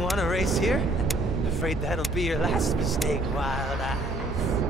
Want to race here? Afraid that'll be your last mistake, Wild Eyes.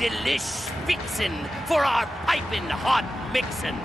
Delish fixin' for our piping hot mixin'.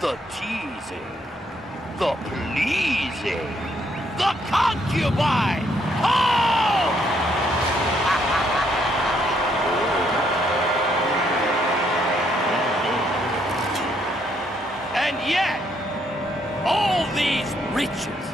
The teasing, the pleasing, the concubine. Oh! and yet, all these riches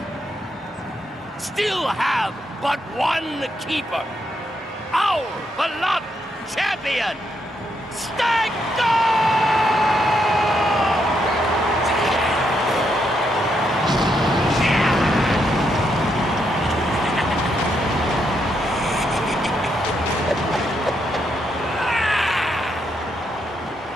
still have but one keeper. Our beloved champion, Stag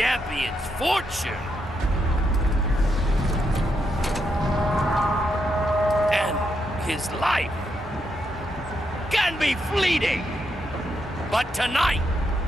champion's fortune and his life can be fleeting. But tonight,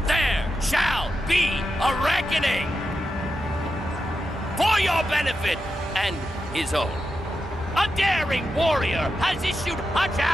there shall be a reckoning for your benefit and his own. A daring warrior has issued a challenge.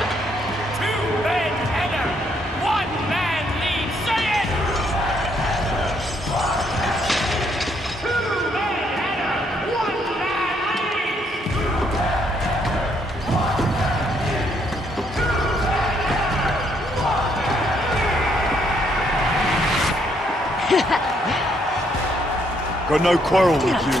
No quarrel with you.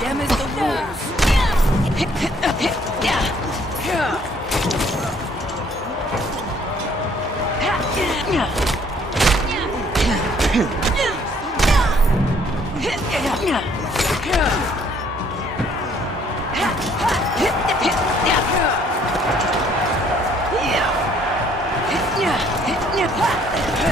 Them is the rules.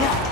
The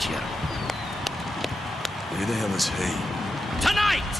coming out of reach here. Who the hell is he? Tonight,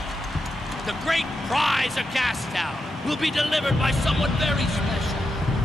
the great prize of Gastown will be delivered by someone very special,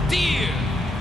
dear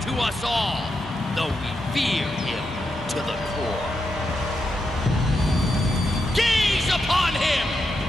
to us all, though we fear him to the core. Gaze upon him,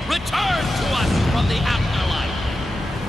return to us from the afterlife,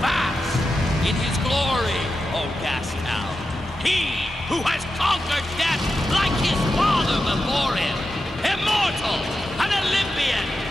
vast in his glory, O Gastown. He who has conquered death like his father before him, immortal, an Olympian,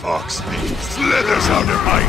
fox slithers out of my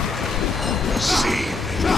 See me.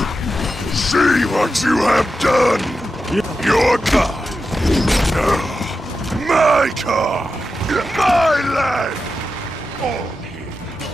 See what you have done. Your car. No. My car. My land. All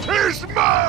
here is mine.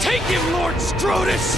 Take him, Lord Scrotus!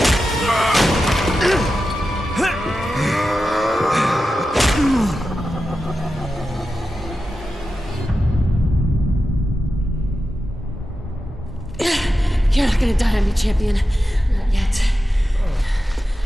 You're not gonna die on me, champion. Not yet.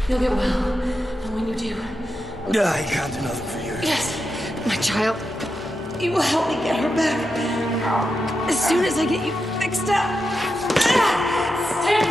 You'll get well. And when you do, I can't do nothing for you. yes, my child, you will help me get her back. As soon as I get you fixed up. Stand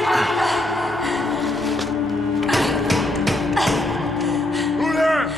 Who there? up!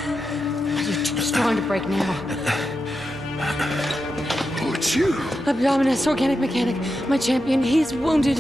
You're too strong to break now. Oh, it's you. Abdominus, organic mechanic, my champion, he's wounded.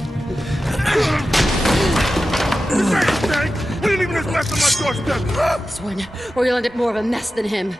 This ain't Stank! What are leaving this mess on my doorstep? Swin, or you'll end up more of a mess than him.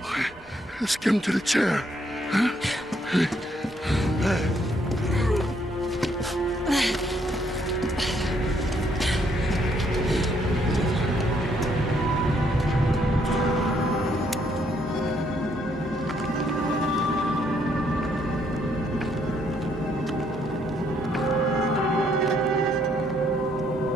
Let's get him to the chair.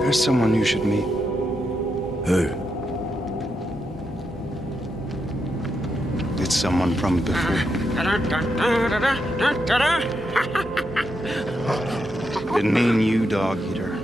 There's someone you should meet. Who? It's someone from before. Didn't mean you, dog eater.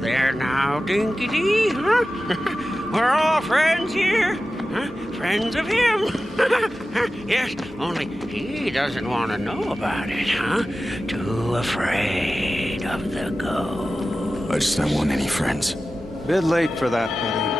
There now, Dinki-Di, huh? We're all friends here. Huh? Friends of him. yes, only he doesn't want to know about it, huh? Too afraid of the ghost. I just don't want any friends. Bit late for that, buddy.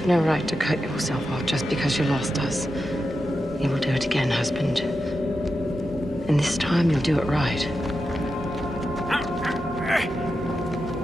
Have no right to cut yourself off just because you lost us. You will do it again, husband. And this time you'll do it right.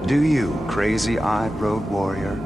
Do you, crazy-eyed road warrior,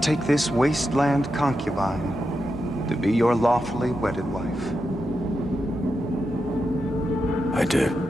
take this wasteland concubine to be your lawfully wedded wife? I do.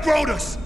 Scrotus!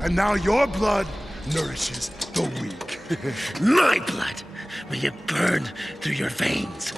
And now your blood nourishes the weak. My blood may it burn through your veins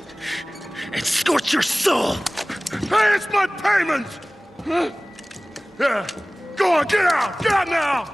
and scorch your soul. Hey, it's my payment! Huh? Yeah, go on, get out! Get out now!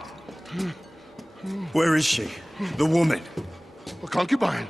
Where is she? The woman. A concubine.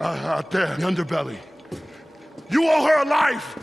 Uh, out there in the underbelly. You owe her a life!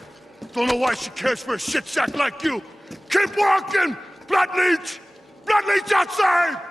Don't know why she cares for a shit sack like you! Keep walking! Blood leech! Blood leech outside!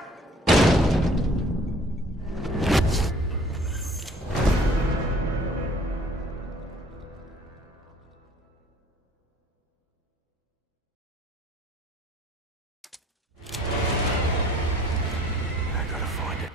I gotta find it.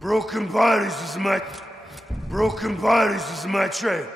Broken bodies is my... Broken bodies is my trade.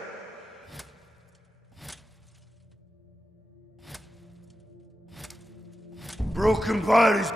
Broken bodies.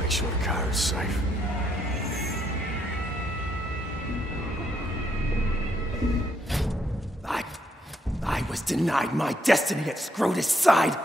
Make sure the car is safe. I. I was denied my destiny at Scrotus' side.